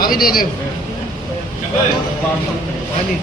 આવી દેજો. હાજી.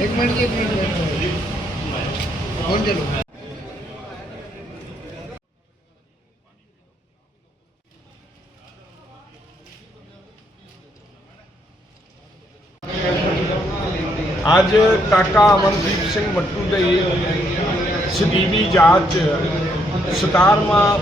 એક મિનિટ એક મિનિટ. ફોન ચાલો. ਅੱਜ ਕਾਕਾ ਅਮਨਦੀਪ ਸਿੰਘ ਮੱਟੂ ਦੇ ਸਦੀਵੀ ਯਾਦ ਚ 17ਵਾਂ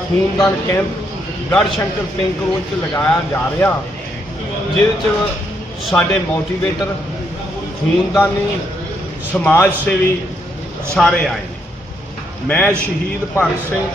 ਖੂਨਦਾਨ ਕੈਂਪ ਗੜਸ਼ੰਕਰ ਪਿੰਕ ਰੋਡ 'ਚ ਲਗਾਇਆ ਜਾ ਰਿਹਾ ਜਿਹਦੇ ਚ ਸਾਡੇ ਮੋਟੀਵੇਟਰ ਖੂਨਦਾਨੀ ਸਮਾਜ ਸੇਵੀ ਸਾਰੇ ਆਏ ਮੈਂ ਸ਼ਹੀਦ Bhagat Singh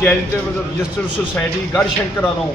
charitable register society Garhshankar ਵੱਲੋਂ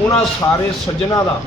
ਉਹਨਾਂ ਸਾਰੇ ਸੱਜਣਾ ਦਾ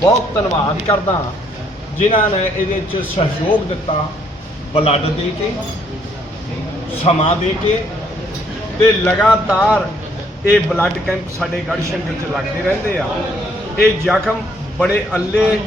ਬਹੁਤ ਧੰਨਵਾਦ ਕਰਦਾ ਹਾਂ, ਜਿਨ੍ਹਾਂ ਨੇ ਇਹਦੇ 'ਚ ਸਹਿਯੋਗ ਦਿੱਤਾ, ਬਲੱਡ ਦੇ ਕੇ, ਸਮਾਂ ਦੇ ਕੇ, ਤੇ ਲਗਾਤਾਰ ਇਹ ਬਲੱਡ ਕੈਂਪ ਸਾਡੇ ਗੜਸ਼ੰਕਰ 'ਚ ਲੱਗਦੇ ਰਹਿੰਦੇ ਆ। ਇਹ ਜ਼ਖਮ ਬੜੇ ਅੱਲੇ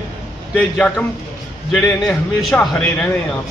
ਤੇ ਜ਼ਖਮ ਜਿਹੜੇ ਨੇ ਹਮੇਸ਼ਾ ਹਰੇ ਰਹਿਣੇ ਆ।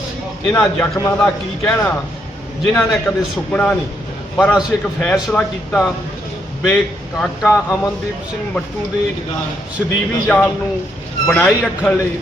ਇਹਨਾਂ ਜ਼ਖਮਾਂ ਦਾ ਕੀ ਕਹਿਣਾ? ਜਿਨ੍ਹਾਂ ਨੇ ਕਦੇ ਸੁੱਕਣਾ ਨਹੀਂ। ਪਰ ਅਸੀਂ ਇੱਕ ਫੈਸਲਾ ਕੀਤਾ, ਬੇ ਕਾਕਾ ਅਮਨਦੀਪ ਸਿੰਘ ਮੱਟੂ ਦੇ ਸਦੀਵੀ ਯਾਦ ਨੂੰ ਬਣਾਈ ਰੱਖਣ ਲਈ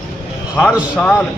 ਹਰ ਸਾਲ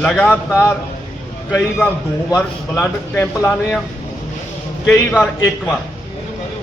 ਲਗਾਤਾਰ ਕਈ ਵਾਰ ਦੋ ਵਾਰ ਬਲੱਡ ਕੈਂਪ ਲਾਣੇ ਆ ਕਈ ਵਾਰ ਇੱਕ ਵਾਰ।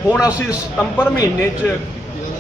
ਹੁਣ ਅਸੀਂ ਸਤੰਬਰ ਮਹੀਨੇ 'ਚ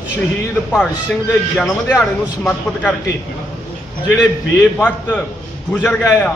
ਸ਼ਹੀਦ ਭਗਤ ਸਿੰਘ ਦੇ ਜਨਮ ਦਿਹਾੜੇ ਨੂੰ ਸਮਰਪਿਤ ਕਰਕੇ ਜਿਹੜੇ ਬੇਵਕਤ ਗੁਜ਼ਰ ਗਏ ਆ,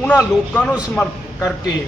ਉਹਨਾਂ ਲੋਕਾਂ ਨੂੰ ਸਮਰਪਿਤ ਕਰਕੇ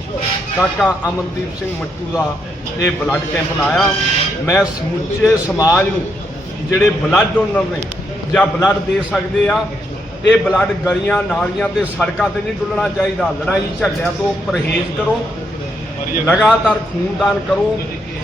ਕਾਕਾ ਅਮਨਦੀਪ ਸਿੰਘ ਮੱਟੂ ਦਾ ਇਹ ਬਲੱਡ ਕੈਂਪ ਲਾਇਆ। ਮੈਂ ਸਮੁੱਚੇ ਸਮਾਜ ਨੂੰ ਜਿਹੜੇ ਬਲੱਡ ਡੋਨਰ ਨੇ ਜਾਂ ਬਲੱਡ ਦੇ ਸਕਦੇ ਆ ਇਹ ਬਲੱਡ ਗਲੀਆਂ, ਨਾਲੀਆਂ ਤੇ ਸੜਕਾਂ ਤੇ ਨਹੀਂ ਡੁੱਲਣਾ ਚਾਹੀਦਾ। ਲੜਾਈ ਝਗੜਿਆਂ ਤੋਂ ਪਰਹੇਜ਼ ਕਰੋ। ਲਗਾਤਾਰ ਖੂਨਦਾਨ ਕਰੋ।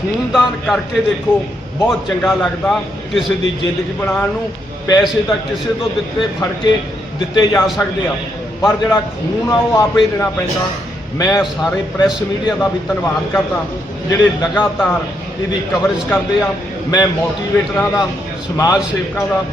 ਖੂਨਦਾਨ ਕਰਕੇ ਦੇਖੋ, ਬਹੁਤ ਚੰਗਾ ਲੱਗਦਾ ਕਿਸੇ ਦੀ ਜ਼ਿੰਦਗੀ ਬਣਾਉਣ ਨੂੰ। ਪੈਸੇ ਤਾਂ ਕਿਸੇ ਤੋਂ ਦਿੱਤੇ, ਫੜ ਕੇ ਦਿੱਤੇ ਜਾ ਸਕਦੇ ਆ। ਪਰ ਜਿਹੜਾ ਖੂਨ ਆ, ਉਹ ਆਪੇ ਦੇਣਾ ਪੈਂਦਾ। ਮੈਂ ਸਾਰੇ ਪ੍ਰੈਸ ਮੀਡੀਆ ਦਾ ਵੀ ਧੰਨਵਾਦ ਕਰਦਾ, ਜਿਹੜੇ ਲਗਾਤਾਰ ਇਹਦੀ ਕਵਰੇਜ ਕਰਦੇ ਆ। ਮੈਂ ਮੋਟੀਵੇਟਰਾਂ ਦਾ, ਸਮਾਜ ਸੇਵਕਾਂ ਦਾ।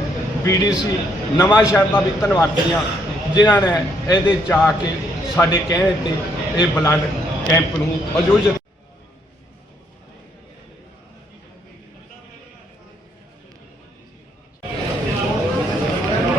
ਬੀਡੀਸੀ ਨਵਾਂ ਸ਼ਹਿਰ ਦਾ ਵੀ ਧੰਨਵਾਦੀਆਂ ਹਾਂ, ਜਿਨ੍ਹਾਂ ਨੇ ਇਹਦੇ ਚ ਆ ਕੇ ਸਾਡੇ ਕਹਿਣੇ ਤੇ ਇਹ ਬਲੱਡ ਕੈਂਪ ਨੂੰ ਆਯੋਜਿਤ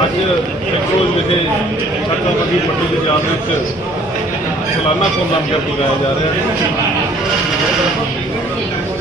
ਅੱਜ ਫਿਰੋਜ਼ ਵਿਖੇ ਸਾਡਾ ਵੱਡੀ ਪੱਟੀ ਦੀ ਯਾਦ ਵਿੱਚ ਸਾਲਾਨਾ ਖੂਨਦਾਨ ਕੈਂਪ ਲਗਾਇਆ ਜਾ ਰਿਹਾ ਹੈ।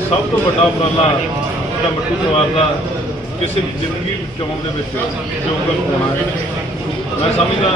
ਸਭ ਤੋਂ ਵੱਡਾ ਉਪਰਾਲਾ ਜਿਹੜਾ ਮੱਟੂ ਪਰਿਵਾਰ ਦਾ ਕਿਸੇ ਜ਼ਿੰਦਗੀ ਚੋਣ ਦੇ ਵਿੱਚ ਯੋਗਦਾਨ ਪਾਉਣਾ ਮੈਂ ਸਮਝਦਾ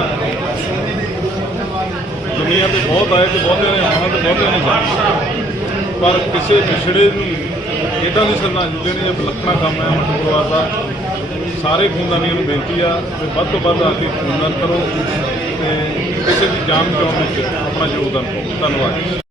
ਦੁਨੀਆ ਤੇ ਬਹੁਤ ਆਏ ਤੇ ਬਹੁਤਿਆਂ ਨੇ ਆਉਣਾ ਤੇ ਬਹੁਤਿਆਂ ਨੇ ਜਾਣਾ। ਪਰ ਕਿਸੇ ਵਿਛੜੇ ਨੂੰ ਇਦਾਂ ਦੀ ਸ਼ਰਧਾਂਜਲੀ ਦੇਣੀ ਇਹ ਵਿਲੱਖਣਾ ਕੰਮ ਹੈ ਮੱਟੂ ਪਰਿਵਾਰ ਦਾ ਸਾਰੇ ਖੂਨਦਾਨੀਆਂ ਨੂੰ ਬੇਨਤੀ ਆ ਕਿ ਵੱਧ ਤੋਂ ਵੱਧ ਆ ਕੇ ਖੂਨਦਾਨ ਕਰੋ ਤੇ ਕਿਸੇ ਦੀ ਜਾਨ ਬਚਾਉਣ ਵਿੱਚ ਆਪਣਾ ਯੋਗਦਾਨ ਪਾਓ। ਧੰਨਵਾਦ।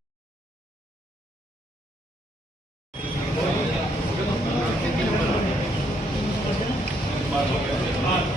何?